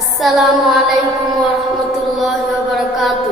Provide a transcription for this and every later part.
আসসালামু আলাইকুম রহমতুল্লাহ বরকাত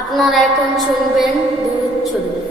আপনারা এখন শুনবেন দুরুদ শরীফ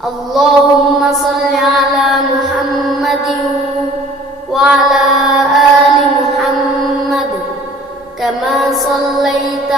اللهم صل على محمد وعلى آل محمد كما صليت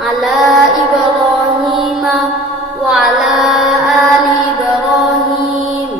على إبراهيم وعلى آل إبراهيم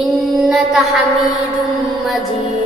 إنك حميد مجيد